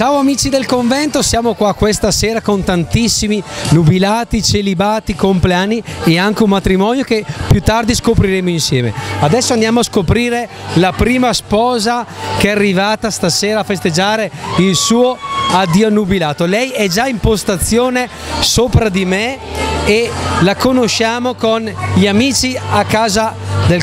Ciao amici del convento, siamo qua questa sera con tantissimi nubilati, celibati, compleanni e anche un matrimonio che più tardi scopriremo insieme. Adesso andiamo a scoprire la prima sposa che è arrivata stasera a festeggiare il suo addio nubilato. Lei è già in postazione sopra di me e la conosciamo con gli amici a casa del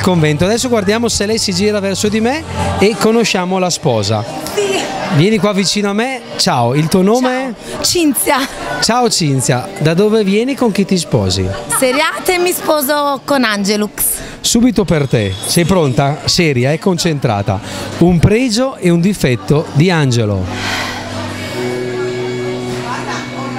convento. Adesso guardiamo se lei si gira verso di me e conosciamo la sposa. Sì. Vieni qua vicino a me. Ciao, il tuo nome? Ciao. Cinzia. Ciao Cinzia, da dove vieni con chi ti sposi? Seriate mi sposo con Angelux. Subito per te, sei pronta? Seria e concentrata. Un pregio e un difetto di Angelo.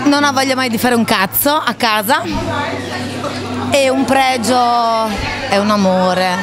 Non ho voglia mai di fare un cazzo a casa. E un pregio è un amore.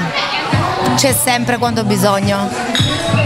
C'è sempre quando ho bisogno.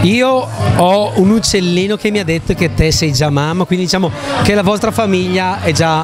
Io ho un uccellino che mi ha detto che te sei già mamma, quindi diciamo che la vostra famiglia è già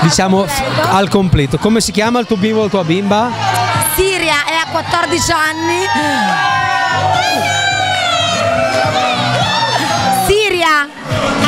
diciamo al completo. Come si chiama il tuo bimbo o la tua bimba? Siria è a 14 anni. Siria,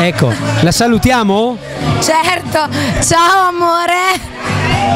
Ecco, la salutiamo? certo. Ciao amore.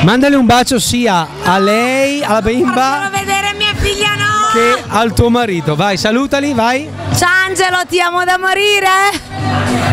Mandale un bacio sia a lei, alla bimba, che al tuo marito. Vai, salutali, vai. Ciao Angelo, ti amo da morire.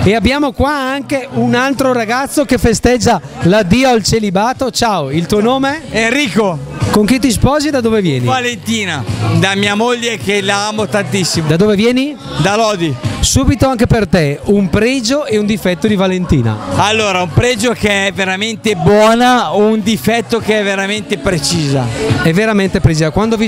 E abbiamo qua anche un altro ragazzo che festeggia l'addio al celibato. Ciao, il tuo nome? Enrico, Con chi ti sposi e da dove vieni? Valentina, da mia moglie che la amo tantissimo. Da dove vieni? Da Lodi. Subito anche per te un pregio e un difetto di Valentina. Allora, un pregio che è veramente buona, un difetto che è veramente precisa. È veramente precisa. Quando vi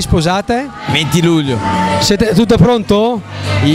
sposate? 20 luglio. Siete tutto pronto?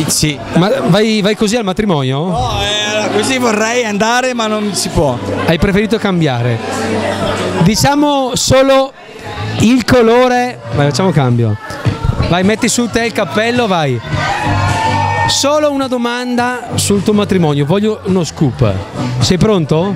Sì. Ma vai, vai così al matrimonio? No, eh, così vorrei andare ma non si può. Hai preferito cambiare? Diciamo solo il colore. Vai, facciamo cambio. Vai, metti su te il cappello, vai. Solo una domanda sul tuo matrimonio, voglio uno scoop. Sei pronto?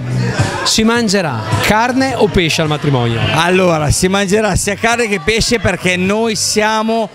Si mangerà carne o pesce al matrimonio? Allora, si mangerà sia carne che pesce perché noi siamo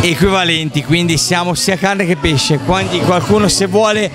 equivalenti, quindi siamo sia carne che pesce. Quindi qualcuno se vuole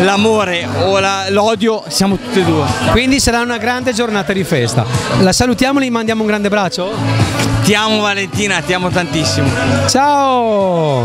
l'amore o la- l'odio, siamo tutti e due. Quindi sarà una grande giornata di festa. La salutiamo e gli mandiamo un grande braccio? Ti amo Valentina, ti amo tantissimo. Ciao!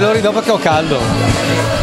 Te lo rido perché ho caldo.